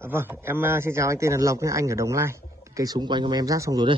À, vâng, em uh, xin chào anh tên là Lộc anh ở Đồng Nai. Cây súng của anh hôm em rác xong rồi đây.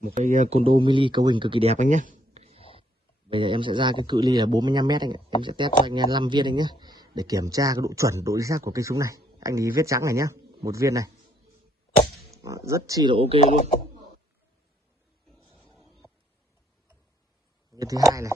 Một cây uh, à, condo mini cấu hình cực kỳ đẹp anh nhé. Bây giờ em sẽ ra cái cự ly là 45 mét anh ạ. Em sẽ test cho anh à, 5 viên anh nhé. Để kiểm tra cái độ chuẩn, độ chính xác của cây súng này. Anh ý viết trắng này nhé, một viên này. Rất chi là ok luôn. Viên thứ hai này.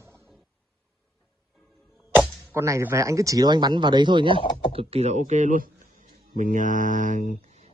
Con này thì về anh cứ chỉ đâu anh bắn vào đấy thôi nhá. Cực kỳ là ok luôn mình à,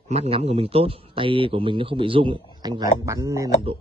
mắt ngắm của mình tốt tay của mình nó không bị rung ấy. anh và anh bắn lên tầm độ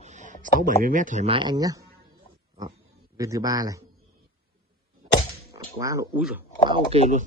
sáu bảy mươi mét thoải mái anh nhá. Đó. viên thứ ba này. Quá là úi rồi quá ok luôn.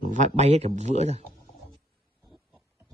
Vai, bay hết cả vữa ra.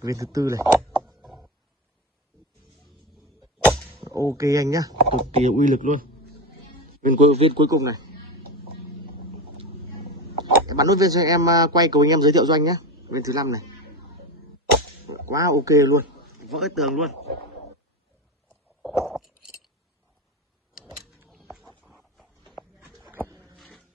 Viên thứ tư này. Ok anh nhá cực kỳ uy lực luôn. Viên cuối viên cuối cùng này. Bắn nút viên cho em à, quay cầu anh em giới thiệu cho anh nhé bên thứ năm này. Quá ok luôn. Vỡ tường luôn.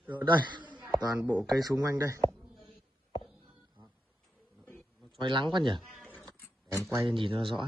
Rồi đây toàn bộ cây xung anh đây. Nó xoay lắng quá nhỉ? Để em quay nhìn nó rõ.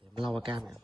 Để em lau vào cam này.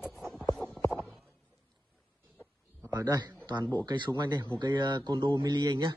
ở đây toàn bộ cây xung anh đây. Một cây uh, condo mili anh nhá.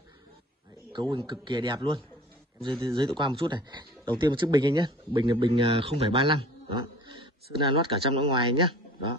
Cấu hình cực kỳ đẹp luôn giới, giới thiệu qua một chút này. Đầu tiên một chiếc bình anh nhé. Bình là bình à, 0,35 đó. Sơn là lót cả trong nó ngoài nhé. Đó.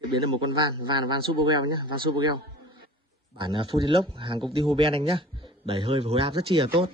Tiếp đến là một con van van van supergel nhé van supergel bản à, full inox hàng công ty Hoben anh nhé. Đẩy hơi và hồi áp rất chi là tốt.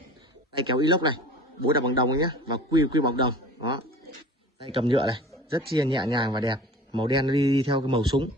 Tay kéo inox này bố đập bằng đồng anh nhé và quy quy bằng đồng. Đó. Tay cầm nhựa này rất chi là nhẹ nhàng và đẹp. Màu đen nó đi, đi theo cái màu súng.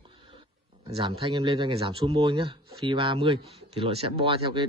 Giảm thanh em lên cho anh giảm xuống môi nhá phi 30 thì nó sẽ bo theo cái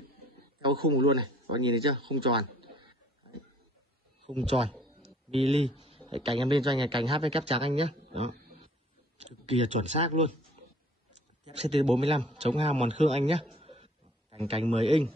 theo cái khung luôn này. Có nhìn thấy chưa? Khung tròn khung tròn mili cành em lên cho anh cành với cáp trắng anh nhé đó. Cực kỳ là chuẩn xác luôn. Thép CT 45 chống hao mòn khương anh nhé cành cành 10 inch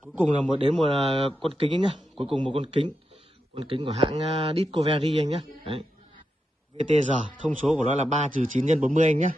cuối cùng là một đến một à, con kính anh nhé cuối cùng một con kính. Con kính của hãng à, Discovery anh nhé Đấy. VTR thông số của nó là 3 trừ 9 nhân 40 anh nhé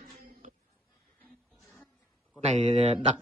con này à, đặc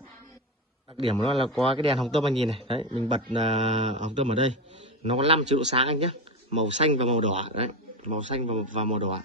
đặc điểm của nó là có cái đèn hồng tâm anh nhìn này. Đấy mình bật uh, hồng tâm ở đây. Nó có 5 chế độ sáng anh nhé. Màu xanh và màu đỏ. Đấy màu xanh và, và màu đỏ.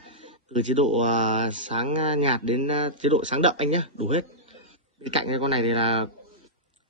Từ chế độ uh, sáng à, nhạt đến uh, chế độ sáng đậm anh nhé đủ hết. Bên cạnh cái con này thì là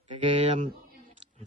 cái, cái um,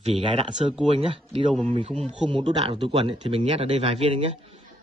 vỉ gái đạn sơ cua anh nhé. Đi đâu mà mình không không muốn đốt đạn vào túi quần ấy, thì mình nhét ở đây vài viên anh nhé.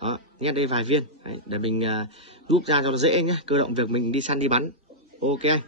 Đó nhét đây vài viên. Đấy, để mình uh, đúp ra cho nó dễ nhé. Cơ động việc mình đi săn đi bắn. Ok anh.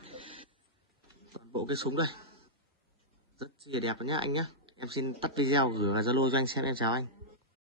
Toàn bộ cái súng đây rất là đẹp nhá anh nhá. Em xin tắt video gửi vào zalo cho anh xem, em chào anh.